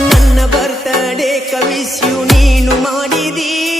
ನನ್ನ ಬರ್ತಡೆ ಕವಿಸ್ಯು ನೀನು ಮಾಡಿದಿ.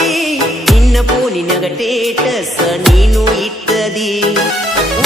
ನಿನ್ನ ಫೋನಿನಗ ಟೇಟಸ್ ನೀನು ಇಟ್ಟದಿ.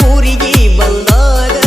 ಊರಿಗೆ ಬಂದಾಗ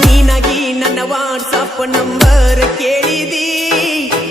ನೀನಾಗಿ ನನ್ನ ವಾಟ್ಸಪ್ ನಂಬರ್ ಕೇಳಿದಿ.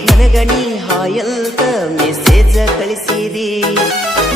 ನನಗ ನೀ ಹಾಯಲ್ತ ಮೆಸೇಜ್ ಕಳಿಸಿದಿ.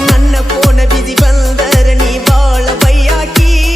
ನನ್ನ ಫೋನ್ ಬಿಜಿ ಬಂದರ ನೀ ಬಾಳ ಬೈಯಾಕಿ.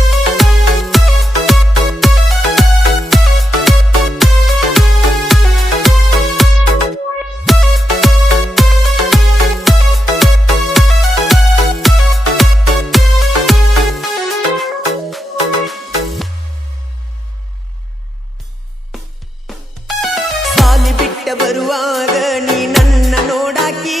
ಬರುವಾಗ ನೀ ನನ್ನ ನೋಡಾಕಿ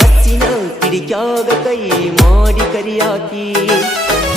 ಬಸ್ಸಿನ ಕೈ ಮಾಡಿ ಕರಿಯಾಕಿ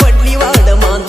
ಪಡ್ಲಿವಾಡ ಮಾತೂನ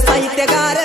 ಸಾಹಿತ್ಯಗಾರ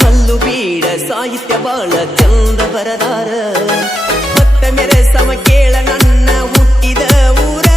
ಮಲ್ಲು ಬೀಡ ಸಾಹಿತ್ಯ ಬಾಳ ಚಂದ ಬರದಾರ ಮತ್ತ ಮೆರೆ ಸಮ ಕೇಳ ನನ್ನ ಹುಟ್ಟಿದ ಊರ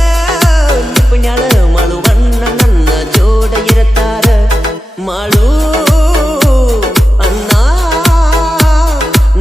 ನಿಪುಣ್ಯಾಳ ಮಳುವಣ್ಣ ನನ್ನ ಜೋಡ ಇರತಾರ ಮಾಳು ಅಣ್ಣ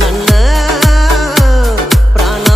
ನನ್ನ ಪ್ರಾಣ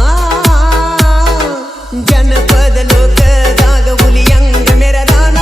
ಜನಪದ ಲೋಕದಾಗ ಹುಲಿಯಂಗ ಮೆರದಾನ